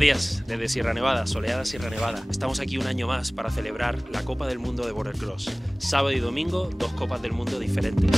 días desde Sierra Nevada, soleada Sierra Nevada. Estamos aquí un año más para celebrar la Copa del Mundo de Border Cross. Sábado y domingo, dos Copas del Mundo diferentes.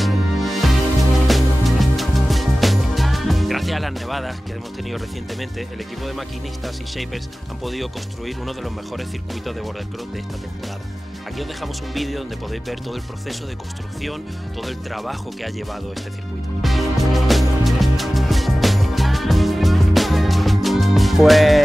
Gracias a las nevadas que hemos tenido recientemente, el equipo de maquinistas y shapers han podido construir uno de los mejores circuitos de border cross de esta temporada. Aquí os dejamos un vídeo donde podéis ver todo el proceso de construcción, todo el trabajo que ha llevado este circuito.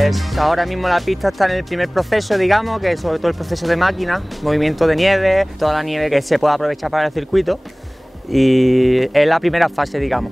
Pues ahora mismo la pista está en el primer proceso, digamos, que es sobre todo el proceso de máquina, movimiento de nieve, toda la nieve que se pueda aprovechar para el circuito y es la primera fase, digamos.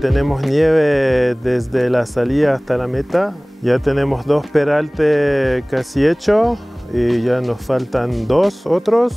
Tenemos nieve desde la salida hasta la meta. Ya tenemos dos peraltes casi hechos y ya nos faltan dos otros.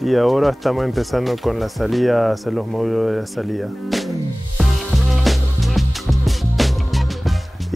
Y ahora estamos empezando con la salida, hacer los módulos de la salida.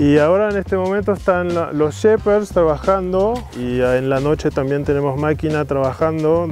Y ahora en este momento están los shepherds trabajando y en la noche también tenemos máquina trabajando,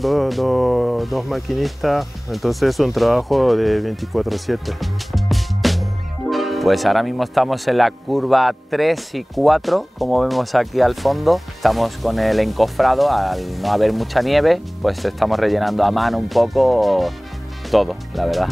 dos maquinistas, entonces es un trabajo de 24-7. Pues ahora mismo estamos en la curva 3 y 4, como vemos aquí al fondo. Estamos con el encofrado, al no haber mucha nieve, pues estamos rellenando a mano un poco todo, la verdad.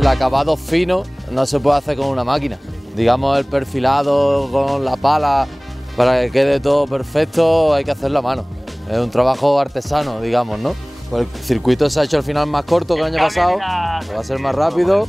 El acabado fino no se puede hacer con una máquina. Digamos el perfilado con la pala para que quede todo perfecto hay que hacerlo a mano. Es un trabajo artesano, digamos, ¿no? Pues el circuito se ha hecho al final más corto que el año pasado, va a ser más rápido.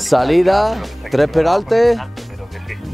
Salida, tres peraltes,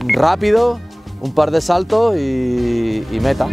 rápido, un par de saltos y, y meta.